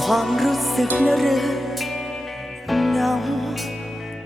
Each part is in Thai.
ความรู้สึกนะหรือเงา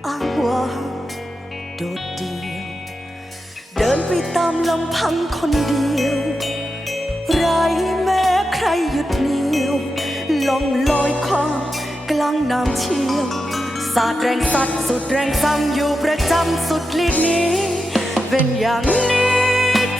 อ้างว้างโดดเดี่ยว เดินไปตามลำพังคนเดียว ไรแม้ใครหยุดเหนียวล่องลอยความกลางน้ำเชี่ยวสาดแรงสัดสุดแรงซ้ำอยู่ประจำสุดลีกนี้ เป็นอย่างนี้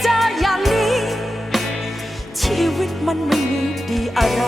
จะอย่างนี้ ชีวิตมันไม่มีดีอะไร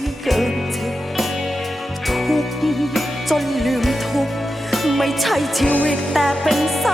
นเกินเจ็บทุกข์จนลืมทุกข์ไม่ใช่ชีวิตแต่เป็นสา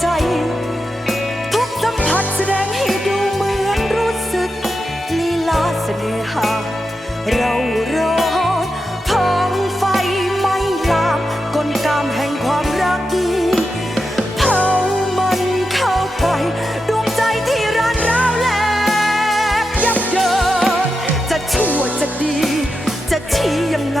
ยังไง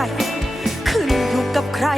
ขึ้นอยู่กับใคร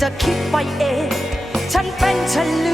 จะคิดไปเอง ฉันเป็นฉันลื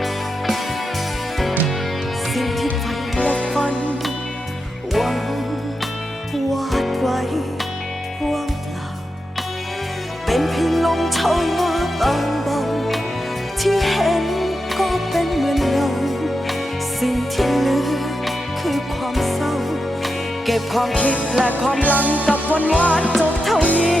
เก็บความคิดและความหลังกับวันวานจบเท่านี้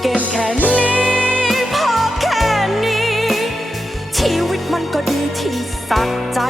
เกมแค่นี้ พอแค่นี้ ชีวิตมันก็ดีที่สักใจ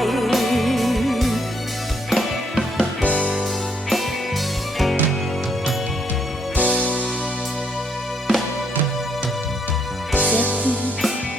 เจ็บ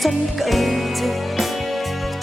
จนเกินเจ็บ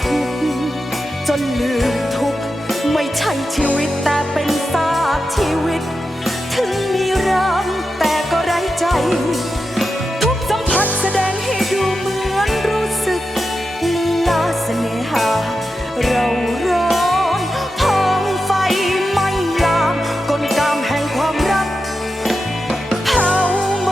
ทุกข์จนลืมทุกข์ไม่ใช่ชีวิต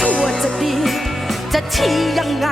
ชั่วจะดี จะชี้ยังไง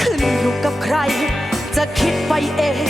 ขึ้นอยู่กับใคร จะคิดไปเอง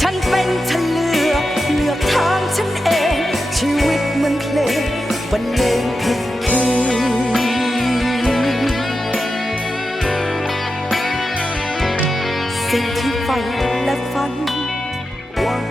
ฉันเป็นฉันเลือก เลือกทางฉันเอง ชีวิตเหมือนเพลงบรรเลงผิดคีย์สิ่งที่ใฝ่และฝันหวัง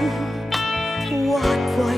วาดไว้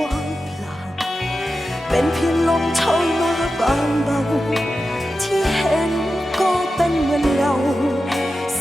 ว่างเปล่าเป็นเพียงลม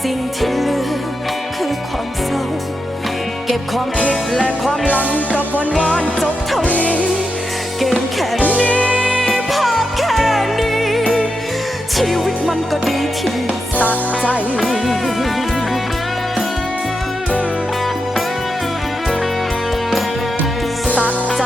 สิ่งที่เหลือคือความเศร้า เก็บความผิดและความหลังกับวันวานจบเท่านี้ เกมแค่นี้พาพแค่นี้ ชีวิตมันก็ดีที่สะใจสะใจ